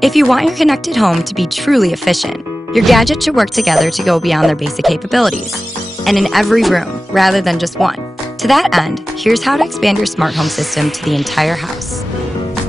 If you want your connected home to be truly efficient, your gadgets should work together to go beyond their basic capabilities, and in every room rather than just one. To that end, here's how to expand your smart home system to the entire house.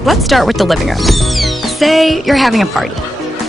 Let's start with the living room. Say you're having a party.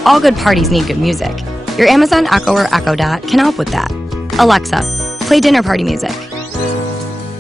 All good parties need good music. Your Amazon Echo or Echo Dot can help with that. Alexa, play dinner party music.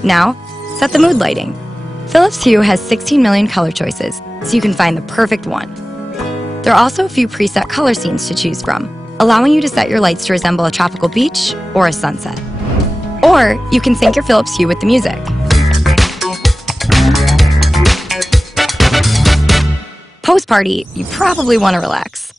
Now, set the mood lighting. Philips Hue has 16 million color choices, so you can find the perfect one. There are also a few preset color scenes to choose from, allowing you to set your lights to resemble a tropical beach or a sunset. Or you can sync your Philips Hue with the music. Post party, you probably want to relax.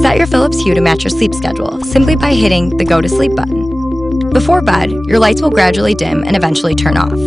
Set your Philips Hue to match your sleep schedule simply by hitting the Go to Sleep button. Before bed, your lights will gradually dim and eventually turn off.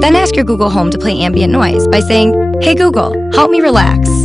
Then ask your Google Home to play ambient noise by saying, Hey Google, help me relax.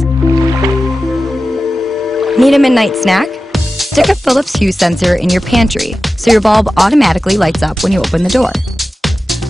Need a midnight snack? Stick a Philips Hue sensor in your pantry so your bulb automatically lights up when you open the door.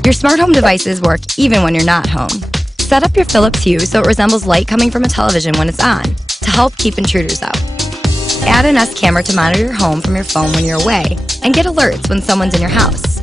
Your smart home devices work even when you're not home. Set up your Philips Hue so it resembles light coming from a television when it's on to help keep intruders out. Add a Nest camera to monitor your home from your phone when you're away and get alerts when someone's in your house.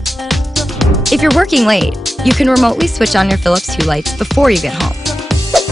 If you're working late, you can remotely switch on your Philips Hue lights before you get home.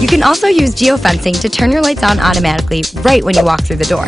You can also use geofencing to turn your lights on automatically right when you walk through the door.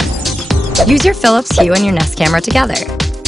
Use your Philips Hue and your Nest camera together.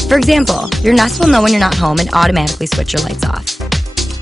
For example, your Nest will know when you're not home and automatically switch your lights off.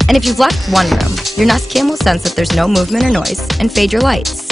And if you've left one room, your Nest Cam will sense that there's no movement or noise and fade your lights.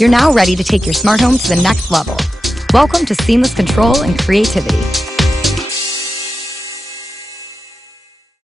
You're now ready to take your smart home to the next level. Welcome to seamless control and creativity.